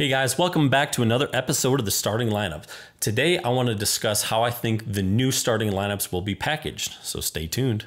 Hey guys, welcome back to another episode of the starting lineup. Today I want to discuss how I think the new starting lineups will be packaged, so stay tuned.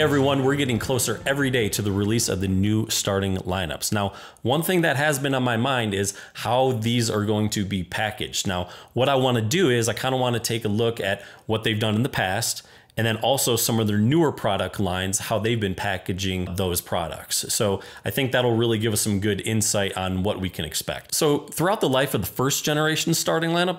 Hey everyone, we're getting closer every day to the release of the new starting lineups. Now, one thing that has been on my mind is how these are going to be packaged. Now, what I want to do is I kind of want to take a look at what they've done in the past and then also some of their newer product lines, how they've been packaging those products. So I think that'll really give us some good insight on what we can expect. So throughout the life of the first generation starting lineup,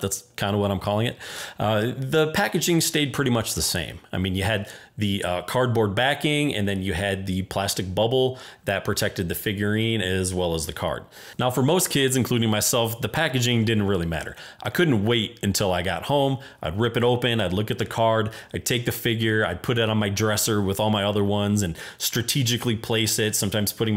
that's kind of what I'm calling it, uh, the packaging stayed pretty much the same. I mean, you had the uh, cardboard backing, and then you had the plastic bubble that protected the figurine as well as the card. Now, for most kids, including myself, the packaging didn't really matter. I couldn't wait until I got home. I'd rip it open, I'd look at the card, I'd take the figure, I'd put it on my dresser with all my other ones and strategically place it, sometimes putting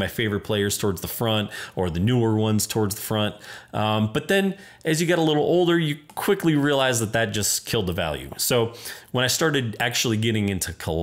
my favorite players towards the front or the newer ones towards the front. Um, but then as you get a little older, you quickly realize that that just killed the value. So when I started actually getting into collecting,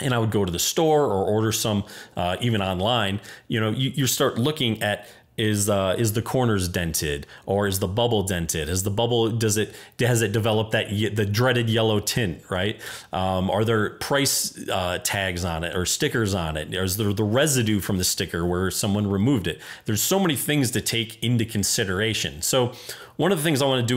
and I would go to the store or order some uh, even online, you know, you, you start looking at is uh, is the corners dented or is the bubble dented? Is the bubble does it has it developed that the dreaded yellow tint right? Um, are there price uh, tags on it or stickers on it? Is there the residue from the sticker where someone removed it? There's so many things to take into consideration. So one of the things I want to do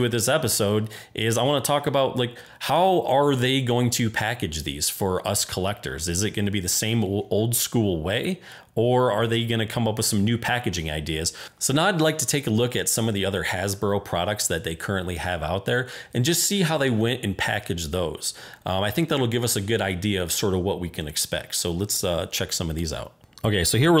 with this episode is I want to talk about like how are they going to package these for us collectors? Is it going to be the same old school way or are they going to come up with some new packaging ideas? So now I'd like to take a look at some of the other Hasbro products that they currently have out there and just see how they went and packaged those. Um, I think that'll give us a good idea of sort of what we can expect. So let's uh, check some of these out. Okay, so here we're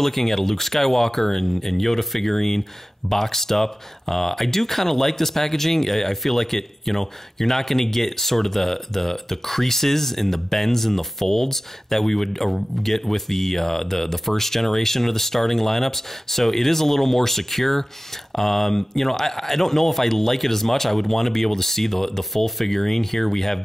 looking at a Luke Skywalker and, and Yoda figurine boxed up. Uh, I do kind of like this packaging. I, I, feel like it, you know, you're not going to get sort of the, the the creases and the bends and the folds that we would uh, get with the uh, the the first generation of the starting lineups. So it is a little more secure. Um, you know, I, I don't know if I like it as much. I would want to be able to see the the full figurine. Here we have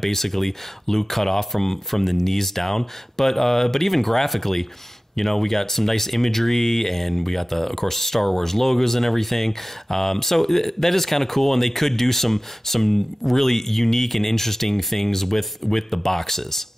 basically Luke cut off from from the knees down, but uh, but even graphically you know, we got some nice imagery and we got the, of course, Star Wars logos and everything. Um, so that is kind of cool. And they could do some, some really unique and interesting things with, with the boxes.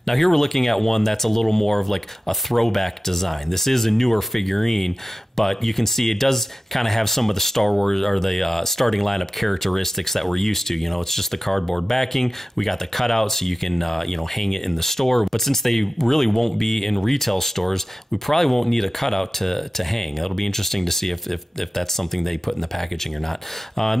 Now here we're looking at one that's a little more of like a throwback design. This is a newer figurine, but you can see it does kind of have some of the Star Wars or the uh, starting lineup characteristics that we're used to. You know, it's just the cardboard backing. We got the cutout so you can, uh, you know, hang it in the store. But since they really won't be in retail stores, we probably won't need a cutout to, to hang. It'll be interesting to see if, if, if that's something they put in the packaging or not. Uh, and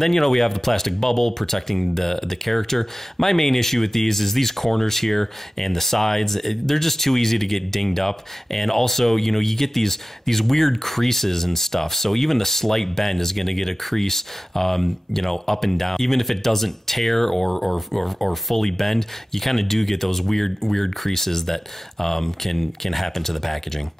then, you know, we have the plastic bubble protecting the, the character. My main issue with these is these corners here and the sides. They're just too easy to get dinged up. And also, you know, you get these, these weird creases creases and stuff. So even the slight bend is going to get a crease, um, you know, up and down. Even if it doesn't tear or or or, or fully bend, you kind of do get those weird weird creases that um, can can happen to the packaging.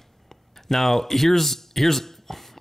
Now here's here's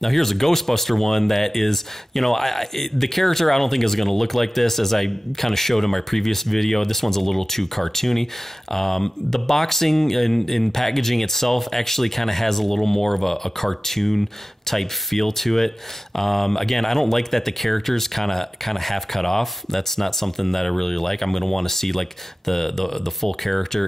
now here's a Ghostbuster one that is, you know, I, I, the character I don't think is going to look like this as I kind of showed in my previous video. This one's a little too cartoony. Um, the boxing and, and, packaging itself actually kind of has a little more of a, a cartoon type feel to it. Um, again, I don't like that the characters kind of kind of half cut off. That's not something that I really like. I'm going to want to see like the, the the full character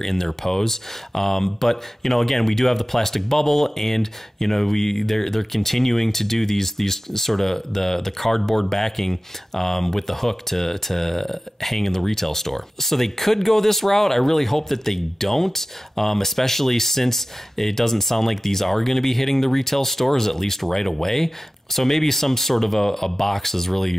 in their pose. Um, but you know, again, we do have the plastic bubble, and you know, we they're they're continuing to do these these sort of the the cardboard backing um, with the hook to to hang in the retail store. So they could go this route. I really hope that they don't, um, especially since it doesn't sound like these are going to be hitting the retail stores at least right away. So maybe some sort of a, a box is really,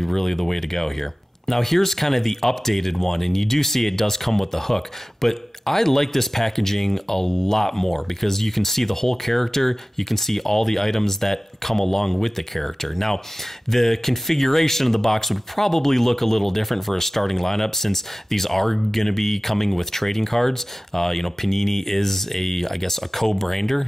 really the way to go here. Now here's kind of the updated one, and you do see it does come with the hook, but I like this packaging a lot more because you can see the whole character. You can see all the items that come along with the character. Now, the configuration of the box would probably look a little different for a starting lineup since these are going to be coming with trading cards. Uh, you know, Panini is a, I guess, a co-brander.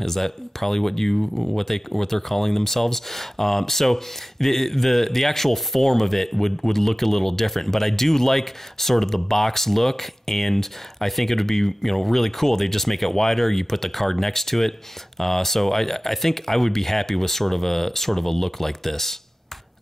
Is that probably what you what they what they're calling themselves? Um, so the the the actual form of it would would look a little different. But I do like sort of the box look, and I think it would be you know really cool. They just make it wider. You put the card next to it. Uh, so I, I think I would be happy with sort of a sort of a look like this.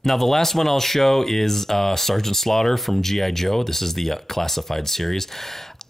Now, the last one I'll show is uh, Sergeant Slaughter from G.I. Joe. This is the uh, classified series.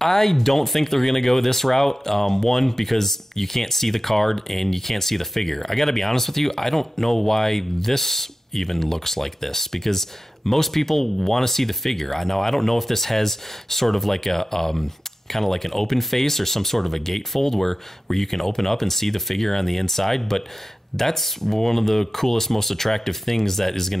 I don't think they're going to go this route. Um, one, because you can't see the card and you can't see the figure. I got to be honest with you, I don't know why this even looks like this because most people want to see the figure. I know I don't know if this has sort of like a um, kind of like an open face or some sort of a gatefold where where you can open up and see the figure on the inside, but that's one of the coolest, most attractive things that is going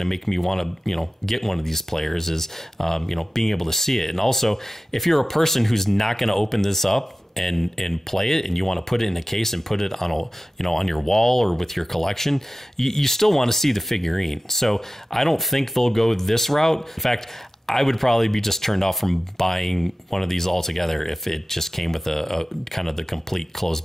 to make me want to, you know, get one of these players is, um, you know, being able to see it. And also, if you're a person who's not going to open this up and and play it, and you want to put it in a case and put it on a, you know, on your wall or with your collection, you, you still want to see the figurine. So I don't think they'll go this route. In fact, I would probably be just turned off from buying one of these altogether if it just came with a, a kind of the complete closed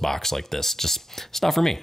box like this. Just it's not for me.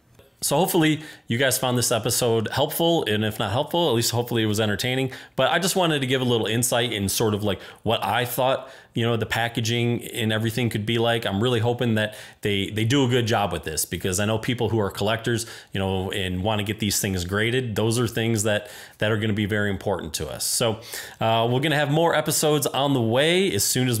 So hopefully you guys found this episode helpful, and if not helpful, at least hopefully it was entertaining. But I just wanted to give a little insight in sort of like what I thought you know the packaging and everything could be like. I'm really hoping that they they do a good job with this because I know people who are collectors, you know, and want to get these things graded. Those are things that that are going to be very important to us. So uh, we're going to have more episodes on the way as soon as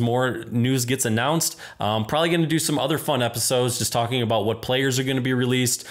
more news gets announced. I'm probably going to do some other fun episodes, just talking about what players are going to be released,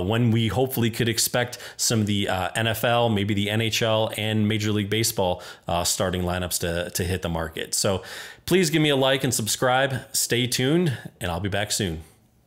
uh, when we hopefully could expect some of the uh, NFL, maybe the NHL, and Major League Baseball uh, starting lineups to to hit the market. So Please give me a like and subscribe. Stay tuned, and I'll be back soon.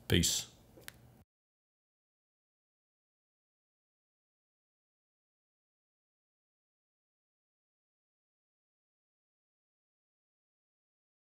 Peace.